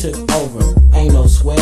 took over. Ain't no sweat.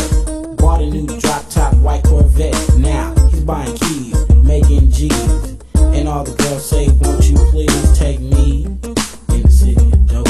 Bought a new drop top white Corvette. Now he's buying keys, making G's. And all the girls say, Won't you please take me in the city of dope?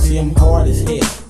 See, I'm hard as hell.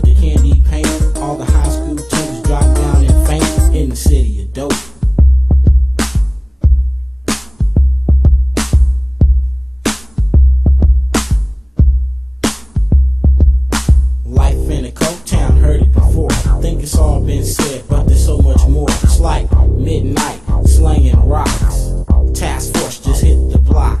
think it's all been said, but there's so much more. It's like midnight, slaying rocks. Task force just hit the block.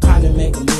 Time to make a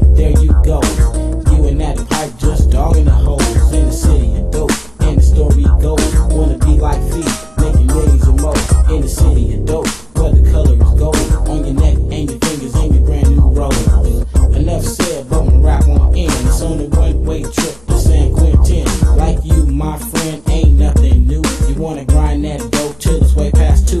my friend, ain't nothing new. You wanna grind that dough till it's way past two.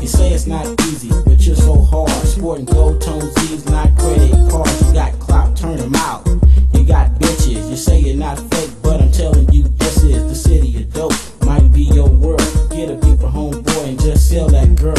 You say it's not easy, but you're so hard. Sporting gold tone Z's, not credit cards. You got clout, turn them out. You got bitches, you say you're not fake, but I'm telling you, this is the city of dope. Might be your world. Get a peeper homeboy and just sell that girl.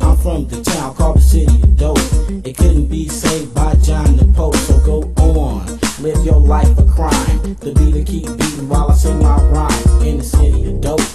I'm from the town called the city of dope. It couldn't be saved by John the Pope, so go on. Live your life a crime. The beat to keep beating while I sing my rhyme. In the city of dope.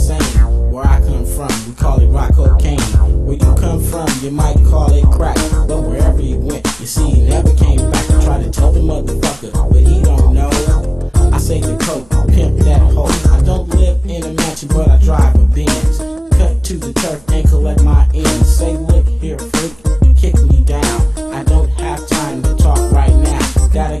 You might call it crack, but wherever he went, you see, he never came back. I tried to tell the motherfucker, but he don't know. I say the coke, pimp that hoe. I don't live in a mansion, but I drive a Benz. Cut to the turf and collect my ends. Say, look here, freak, kick me down. I don't have time to talk right now. Gotta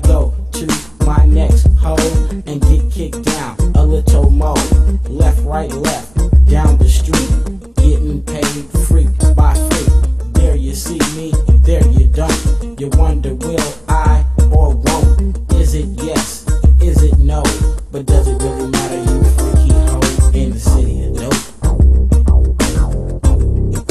you one